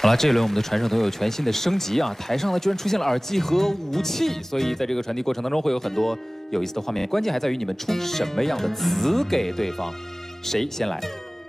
好了，这一轮我们的传声筒有全新的升级啊！台上呢居然出现了耳机和武器，所以在这个传递过程当中会有很多有意思的画面。关键还在于你们出什么样的词给对方。谁先来？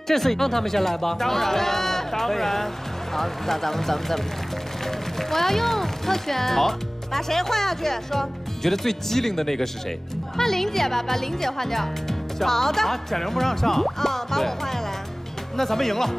这次让他们先来吧。当然，当然。好，那咱们咱们咱们，我要用特权。好，把谁换下去？说。你觉得最机灵的那个是谁？换玲姐吧，把玲姐换掉。好的。啊，贾玲不让上。啊，把我换下来。那咱们赢了。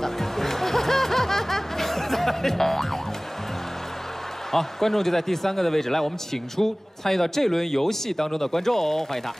好，观众就在第三个的位置。来，我们请出参与到这轮游戏当中的观众，欢迎他。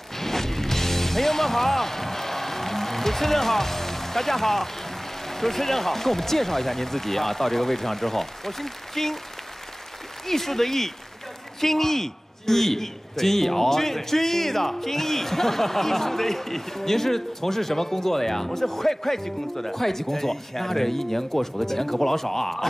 朋友们好，主持人好，大家好，主持人好。跟我们介绍一下您自己啊，到这个位置上之后。我姓金，艺术的艺，金艺。艺，金艺哦，军军艺的金艺，艺术的艺。您是从事什么工作的呀？我是会会计工作的。会计工作，那这一年过手的钱可不老少啊。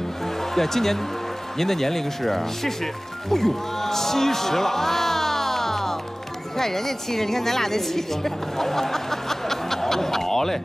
对，今年您的年龄是七十。哎呦，七十了。哇，你看人家七十，你看咱俩那七十。好嘞。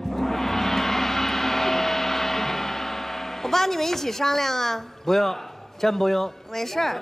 我帮你们一起商量啊。不用，真不用。没事儿。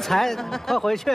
才快回去！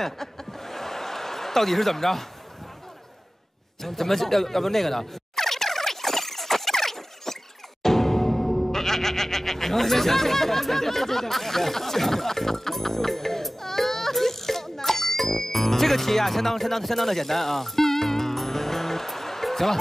到底是怎么着？怎么要要不那个呢？行行行行行这个题啊，相当相当相当的简单啊！行了，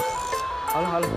好了好了，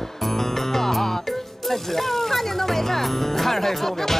啊，太值了！看见都没事看着他也说不明白。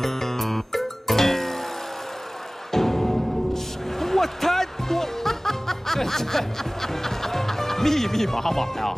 密密麻麻呀，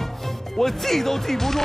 我记都记不住。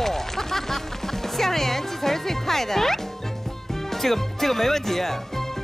相声演员记词儿最快的，这个这个没问题。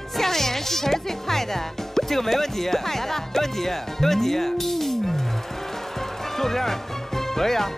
相声演员记词儿最快的，这个没问题。快的，没问题，没问题。就这样，可以啊。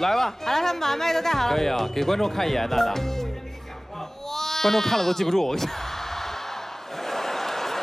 来吧。好了，他们把麦都带好了。可以啊，给观众看一眼，娜娜。观众看了都记不住。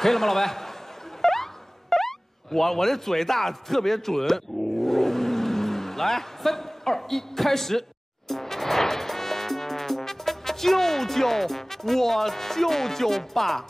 可以了吗，老白？我我这嘴大，特别准。来，三二一，开始。舅舅，我舅舅吧。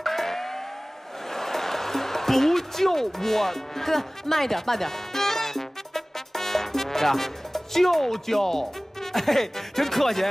不救我。哥，慢一点，慢点。呀，舅舅，哎，真客气。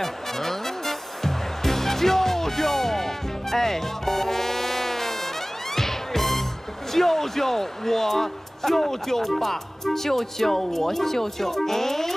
舅舅，哎。救救我，救救吧！救救我，救救！哎，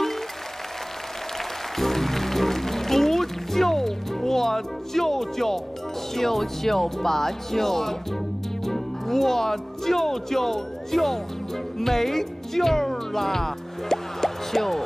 不救我，救救！救救吧，救！我救救救，没救了！救！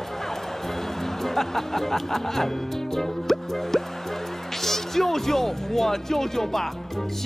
救救我，救救吧！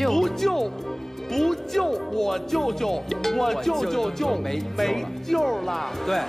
不救。不救我舅舅，我舅舅就没没救了。对，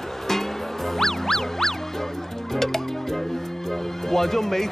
我就没。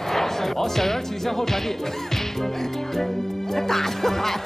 好，小圆，请向后传递。打他妈呀！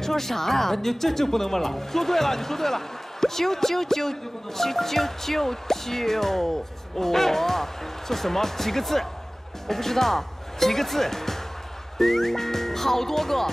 说啥呀？你这就不能问了。说对了，你说对了。救救救救救救救我！说什么？几个字？我不知道。几个字？好多个。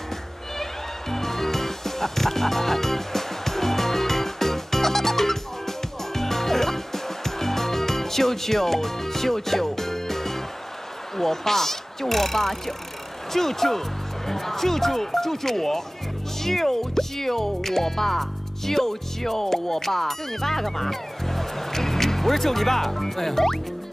救救救救我爸！救我爸！救救救救救救救我！救救我爸！救救我爸！救你爸干嘛？不是救你爸！哎呀！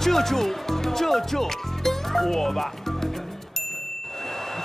救救救救我吧！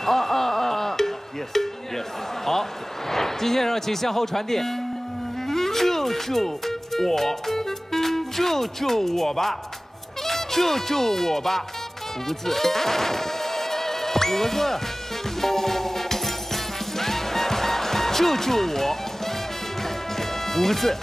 哦哦哦！Yes，Yes，好，金先生，请向后传递。救救我，救救我吧，救救我吧，五个字，五个字，救救我，五个字，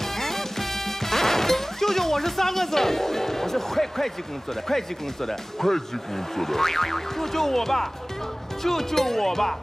救救我是三个字，我是会会计工作的，会计工作的，会计工作的，救救我吧。救救我吧！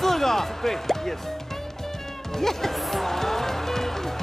四个对，yes，yes。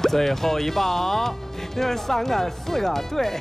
最后一棒，这是三个、四个，对。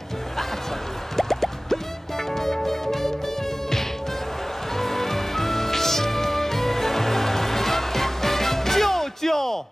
救救！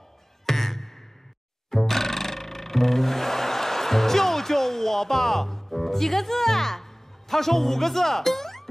救救我吧！几个字？他说五个字，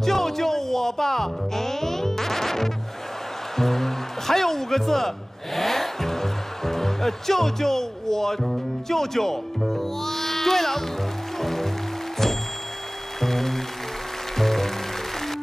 救救我吧！还有五个字，呃，救救我，舅舅。对了，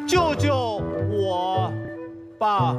救救我吧！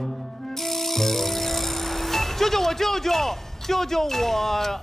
救救我舅舅，救救我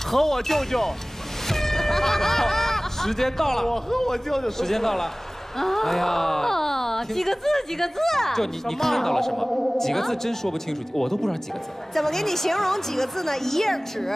和我舅舅，时间到了，我和我舅舅。时间到了。哎呀，啊，几个字？几个字？就你你看到了什么？几个字真说不清楚，我都不知道几个字。怎么给你形容几个字呢？一页纸，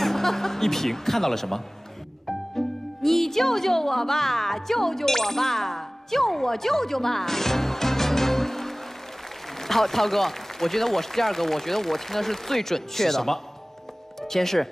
一平看到了什么？你救救我吧，救救我吧，救我舅舅吧。涛涛哥，我觉得我是第二个，我觉得我听的是最准确的。什么？先是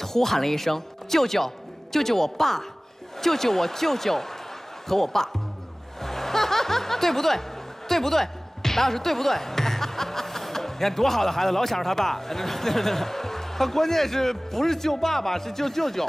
呼喊了一声“舅舅，救救我爸，救救我舅舅和我爸”，对不对？对不对？白老师对不对？你看多好的孩子，老想着他爸。他关键是不是救爸爸，是救舅舅。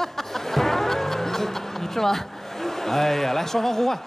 是吗？哎呀，来双方互换。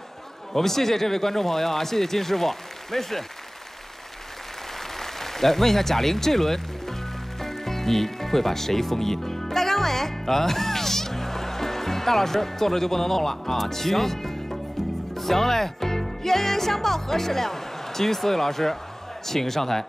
我们谢谢这位观众朋友啊，谢谢金师傅。没事。来问一下贾玲，这轮你会把谁封印？大张伟，啊，大老师坐着就不能动了啊！其余行嘞，冤冤相报何时了？其余四位老师，请上台。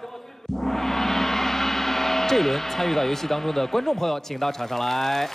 这轮参与到游戏当中的观众朋友，请到场上来。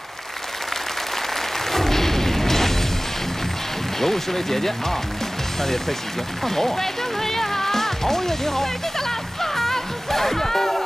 有五十位姐姐啊，看的也特喜庆，烫头。观众朋友好，熬夜挺好，这个老师好，主持人好。这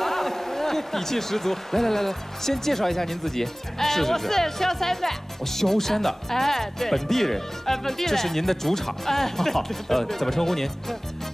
底气十足。来来来来，先介绍一下您自己。哎，我是萧山的。我萧山的。哎，对。本地人。哎，本地人。这是您的主场。哎，呃，怎么称呼您？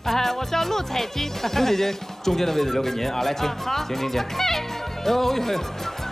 哎，我叫陆彩金。陆姐姐，中间的位置留给您啊，来，请，请，请，请。哎呦呦呦，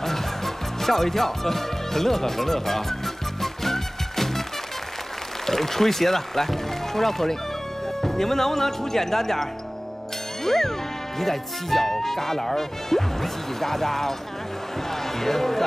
哎，吓我一跳，很乐呵，很乐呵啊。出一鞋子来，出绕口令。你们能不能出简单点儿？你在犄角旮旯叽叽喳喳，别在。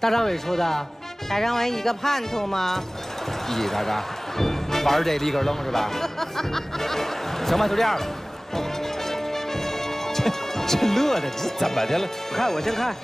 大张伟出的。大张伟，你个叛徒吗？叽叽喳喳，玩这立根扔是吧？行吧，就这样吧。这这乐的，这怎么的了？看我先看。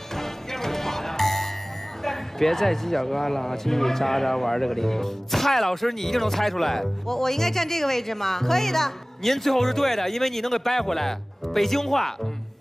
别在犄角旮旯叽叽喳喳玩这个铃。蔡老师，你一定能猜出来。我我应该站这个位置吗？可以的。您最后是对的，因为你能给掰回来。北京话。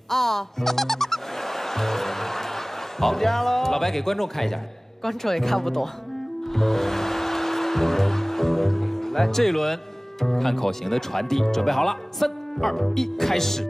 哦。好，老白给观众看一下。观众也看不懂。来，这一轮看口型的传递，准备好了，三二一，开始。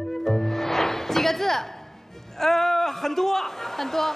几个字？呃，很多。很多。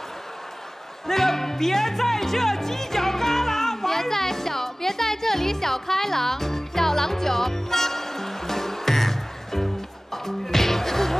那个别在这犄角旮旯。别在小，别在这里小开朗，小郎酒。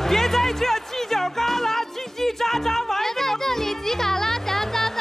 别在这犄角旮旯叽叽喳喳玩别在这里叽卡拉侠喳喳。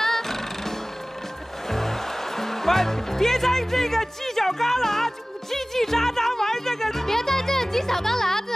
玩，别在这个犄角旮旯叽叽喳喳玩这个。别在这犄角旮旯子。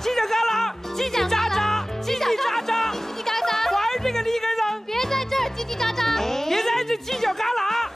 犄角旮旯叽叽喳喳，叽叽喳喳，叽叽喳喳，玩这个立根扔。别在这儿叽叽喳喳。别在这犄角旮旯。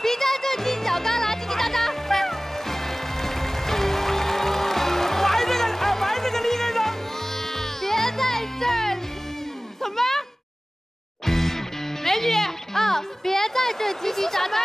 别在这犄角旮什么？美女啊，别在这叽叽喳喳，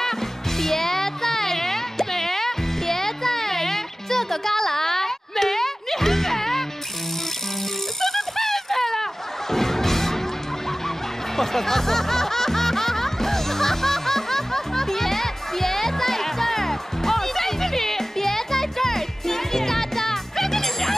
别在，美，别在这个旮旯。美，你很美，真的太美了。别别在这儿，哦，在这里，别在这儿叽叽喳喳，在这里想你。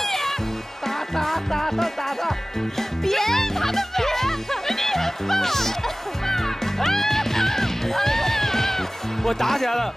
打打打他打他，别他的美。我打起来了，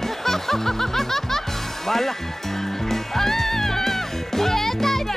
完了，别在这儿，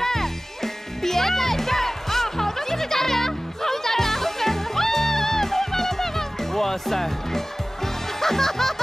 别在这儿，啊，好的，继续加油，继续加油，哇，太好了，太好了，哇塞。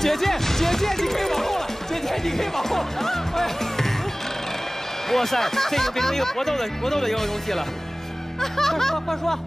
姐姐，姐姐，你可以往后了，姐姐，你可以往后了。哎，哇塞，这个变成一个搏斗的搏斗的一个东西了。快说快说，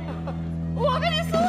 我跟你说，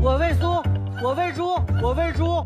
我喂猪，我喂猪，我喂猪。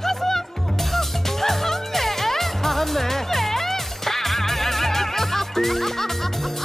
他说他他很美，他很美。我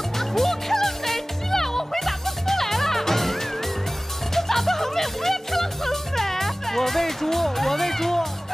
喂猪，我喂猪，哎，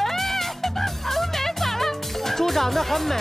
他很美，咋了？猪长得很美。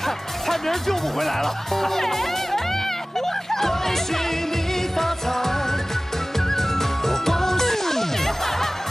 蔡蔡明救不回来了。哎，我靠！恭喜你发财。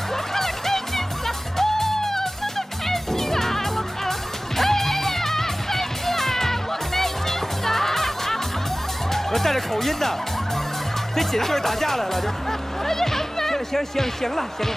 我看了开心死了，哦，真的开心啊！我看了，哎呀，开心啊！我开心死了！我带着口音呢，这姐弟队打架来了，这。哎呀，很美。行行行了行了，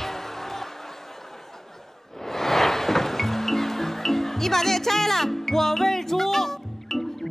你把那个摘了，我喂猪，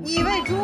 你喂猪，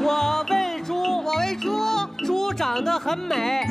我喂猪，我喂猪，猪长得很美。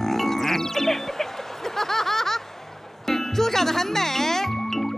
猪长得很美。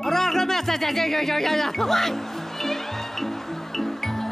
我说什么？行行行行行行行。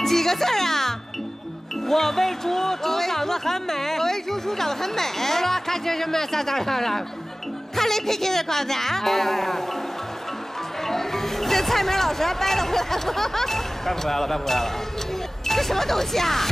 几个字儿啊？我喂猪，猪长得很美我。喂猪，猪长得很美。我说看见什么？啥啥啥啥？看雷皮 K 的光子啊！哎呀呀！这蔡明老师还掰了回来了，掰不回来了，掰不回来了。这什么东西啊？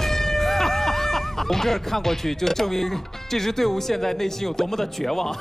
从这儿看过去，就证明这支队伍现在内心有多么的绝望，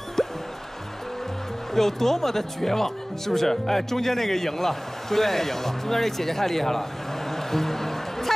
有多么的绝望，是不是？哎，中间那个赢了，中间那个赢了。中间那姐姐太厉害了。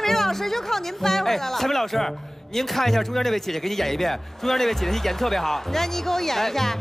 蔡明老师就靠您掰回哎来，了蔡。明老师，您看一下中间那位姐姐，给你演一遍。中间那位姐姐演得特别好。来，你给我演一下。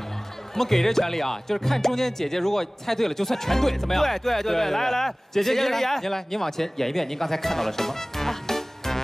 我们给这权利啊，就是看中间姐姐如果猜对了，就算全对，怎么样？对对对对，来来，姐姐您来，演。您来，您往前演一遍，您刚才看到了什么？啊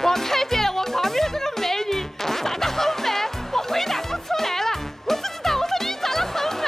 我看见我旁边这个美女长得很美，我回答不出来了。我只知道我说你长得很美，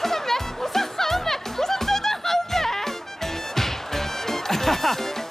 她说美，我说很美，我说真的很美。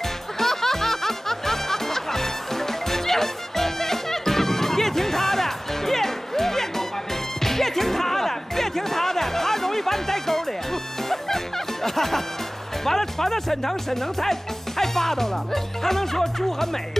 听他的，别听他的，他容易把你带沟里。完了传到沈腾，沈腾太太霸道了，他能说猪很美。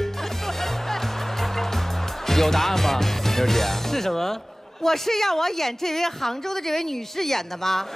有答案吗，刘姐？是什么？我是让我演这位杭州的这位女士演的吗？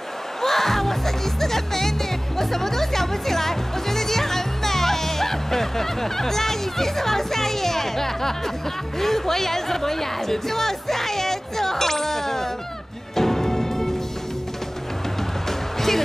哇，我说你是个美女，我什么都想不起来，我觉得你很美。来，你继续往下演，我演什么演？你往下演就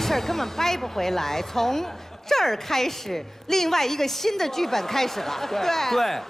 事儿根本掰不回来，从这儿开始，另外一个新的剧本开始了。对对，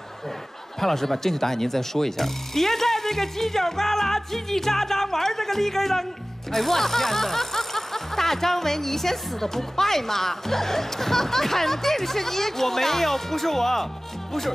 潘老师把正确答案您再说一下。别在这个犄角旮旯叽叽喳喳玩这个立根灯。哎我天哪！大张伟，你先死的不快吗？肯定是你我没有，不是我，不是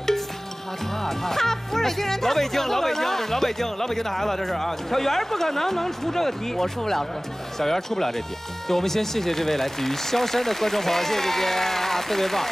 他他他。他不是北京人，老北京，老北京，老北京，老北京的孩子，这是啊。小圆不可能能出这个题。我出不了是吧？小圆出不了这题，对，我们先谢谢这位来自于萧山的观众朋友，谢谢姐姐啊，特别棒。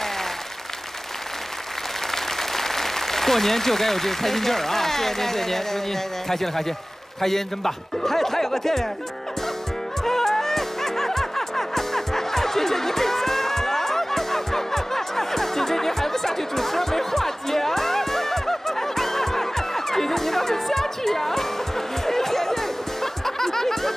过年就该有这个开心劲儿啊！谢谢您，谢谢您，祝您开心了，开心，开心真棒。他他有个特点。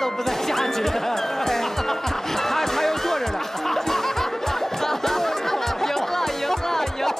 都不在下去的。他他又坐着呢。赢了，赢了，赢了！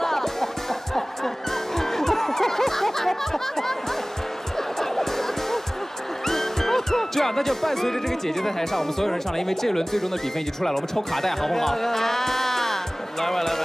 这样，那就伴随着这个姐姐在台上，我们所有人上来，因为这轮最终的比分已经出来了，我们抽卡带，好不好？啊！来吧，来吧。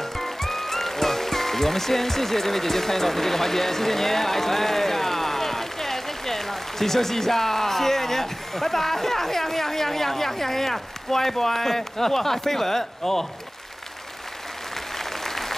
我们先谢谢这位姐姐参与到我们这个环节，谢谢您，来休息一下，谢谢，谢谢了。请休息一下，谢谢您，拜拜。呀呀呀呀呀呀呀呀！拜拜，哇，还飞吻。哦。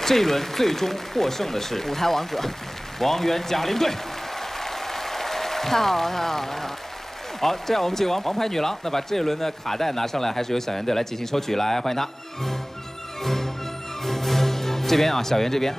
这一轮最终获胜的是舞台王者，王源贾玲队。太好了，太好了，太好了。好，这样我们请王王牌女郎，那把这一轮的卡带拿上来，还是由小圆队来进行抽取，来欢迎她。这边啊，小圆这边，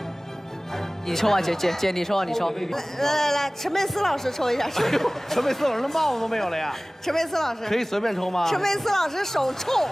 你抽啊，姐姐姐，你抽啊，你抽。来来来，陈佩斯老师抽一下。陈佩斯老师的帽子都没有了呀，陈佩斯老师可以随便抽吗？陈佩斯老师手臭。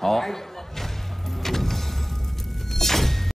好，